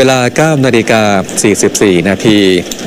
เวลา 9 นาฬิกา 44 นาที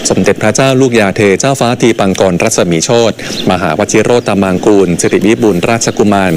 สมเด็จพระเจ้าลูกยาเธอเจ้าฟ้าทีปังกรรัศมีโชตมหาวชิโรตมังกูลสิริวิบูลราชกุมาร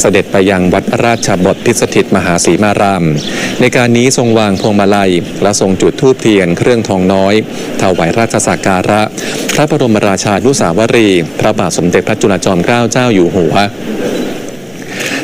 เสด็จไปยังวัดราชบทพิสถิตมหาสีมาราม ในการนี้ทรงวางพวงมาลัย และทรงจุดธูปเทียนเครื่องทองน้อยถวายราชสักการะ พระบรมราชานุสาวรี พระบาทสมเด็จพระจุลจอมเกล้าเจ้าอยู่หัว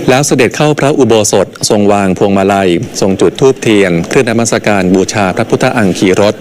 แล้วเสด็จเข้าพระอุโบสถทรงวางพวงมาลัย ทรงจุดธูปเทียนเครื่องนมัสการบูชาพระพุทธอังคีรถ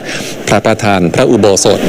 พระประธานพระอุโบสถ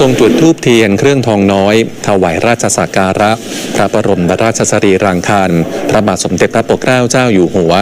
ทรงจุดธูปเทียนเครื่องทองน้อย ถวายราชสักการะ พระบรมราชสรีรางคารพระบาทสมเด็จพระปกเกล้าเจ้าอยู่หัว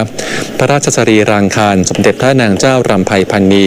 พระราชสรีรางคารสมเด็จพระนางเจ้ารำไพพันนี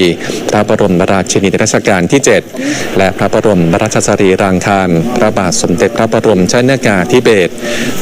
พระบรมราชินีรัชกาลที่ 7 และพระบรมราชสรีรางคารพระบาทสมเด็จพระบรมชนากาธิเบศร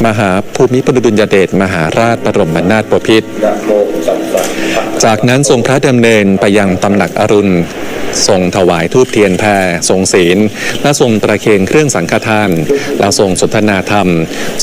มหาภูมิพลอดุลยเดชมหาราชบรมนาถบพิตรจากนั้นทรงพระดำเนินไปยังตำหนักอรุณทรงถวายทูปเทียนแพรทรงศีลและทรงประเคนเครื่องสังฆทาน และทรงสนทนาธรรม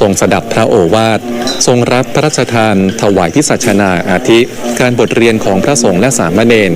ทรงสดับพระโอวาท ทรงรับพระราชทาน ถวายพิสัชนาอาทิ การบทเรียนของพระสงฆ์และสามเณร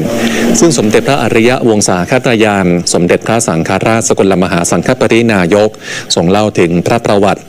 ซึ่งสมเด็จพระอริยวงศาคตยาน สมเด็จพระสังฆราชสกลมหาสังฆปรินายกทรงเล่าถึงพระประวัติ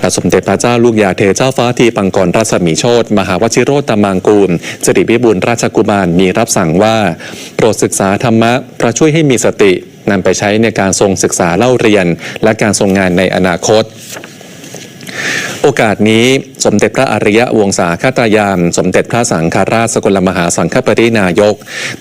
และสมเด็จพระเจ้าลูกยาเธอเจ้าฟ้าทีปังกรรัศมีโชตมหาวชิโรตมังกูลสิริวิบูลราชกุมารมีรับสั่งว่า โปรดศึกษาธรรมะพระช่วยให้มีสติ นำไปใช้ในการทรงศึกษาเล่าเรียน และการทรงงานในอนาคต โอกาสนี้สมเด็จพระอริยวงศาคตายานสมเด็จพระสังฆราชสกลมหาสังฆปรินายก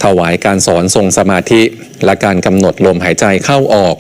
ถวายการสอนทรงสมาธิ และการกำหนดลมหายใจเข้าออก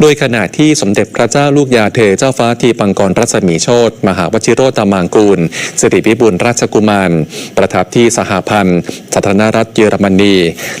โดยขณะที่สมเด็จพระเจ้าลูกยาเธอเจ้าฟ้าทีปังกรรัศมีโชตมหาวชิโรตามางกูลสิริวิบูลราชกุมาร ประทับที่สหพันธ์สาธารณรัฐเยอรมนี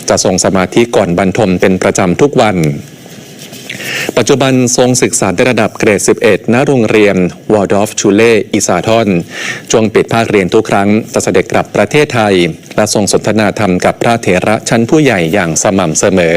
จะทรงสมาธิก่อนบรรทมเป็นประจำทุกวัน ปัจจุบันทรงศึกษาในระดับเกรด 11 ณ โรงเรียนวอร์ดอฟชูเล่อิสาทอนช่วงปิดภาคเรียนทุกครั้งจะเสด็จกลับประเทศไทย และทรงสนทนาธรรมกับพระเถระชั้นผู้ใหญ่อย่างสม่ำเสมอ